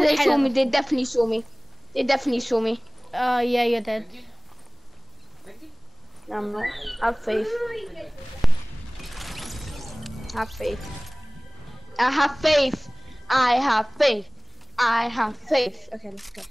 Yeah, they saw me. They definitely saw me. They definitely saw me. Uh, yeah, you're dead. No, I'm not. Have faith. Have faith. I have faith. I have faith. I have faith. Okay, let's go.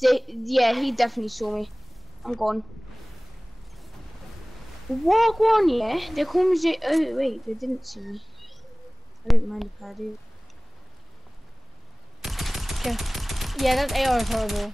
They, yeah, he definitely saw me. I'm gone. Walk on, yeah? They call me Oh, wait, they didn't see me. I don't mind if I do. Yeah, that AR is horrible.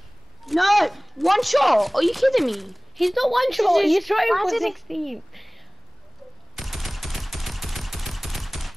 No! One shot! Are you kidding me? He's not one This shot. is- He's trying for did it- 16.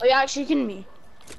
Are you actually kidding me?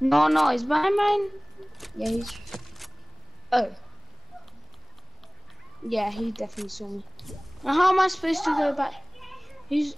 No, no, is my mine? Yeah, he's. Oh. Yeah, he definitely saw me. Now, how am I supposed to go back? He's.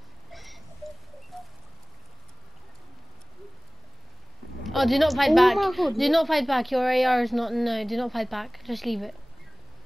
Oh, do not fight Oh back. my God. Do not fight back. Your AR is not. No, do not fight back. Just leave it.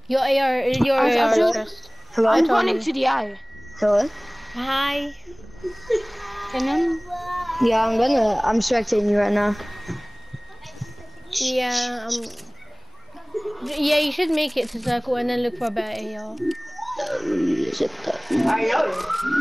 Your AR. Your I- I AR feel- is just. Hello? I'm told running you. to the eye. Hello? Hi. Can I? Yeah, I'm gonna, I'm spectating you right now. Yeah. Um. Yeah, you should make it to circle and then look for a better AR. I know.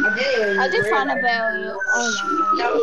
I did. I did find a bell. Oh my god.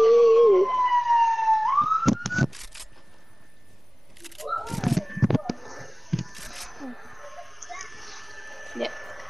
Yeah.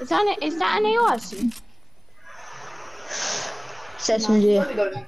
Is that an, is that an AR? see? SMG.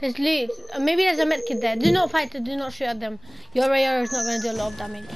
There's loot. Uh, maybe there's a medkit there. Do not fight. Do not shoot at them. Your AR is not going to do a lot of damage.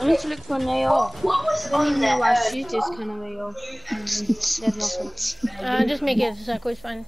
I need to look for an AR. What was I don't on even there? know why I shoot this kind of AR. There's nothing. Uh, just make it to circle. It's fine.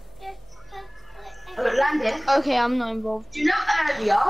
Okay, I'm not involved. do you know earlier?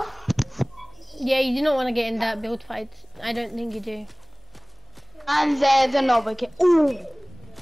Yeah, you do not want to get in that build fight. I don't think you do. And there the knob again. Ooh,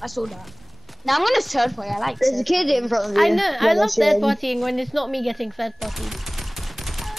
I saw that. Now I'm gonna third party. I like There's a kid in front of you. I know. I love that's third partying when it's not me getting third party.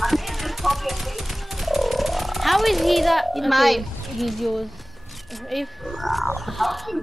I think it's just probably How is he that? He's okay, mine. He's yours. If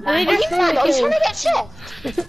Are you, just mad. He's trying to get shit.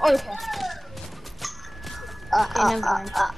oh, okay. Uh, Okay, never uh, mind. Uh,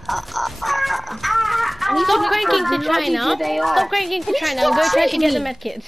stop cranking to China. Stop cranking to And China stop and go try to get the shooting me. medkit.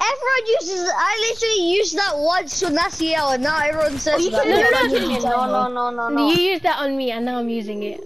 Everyone uses, I literally used that once on that CL and now everyone says Oh, you that. can No, no, no. No, no, no, no, no. You used that on me and now I'm using it.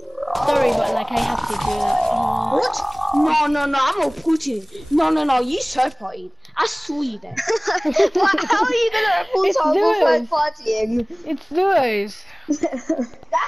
Sorry, but like I have to do that. Oh. What? No, no, no. I'm gonna put you. No, no, no. You third party. I saw you there. How are you gonna report horrible third partying? It's those. That's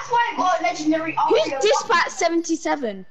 why I got a legendary Who's Dispatch 77?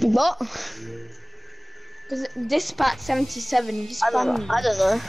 What? Because Dispatch 77, you just I don't know. I don't know.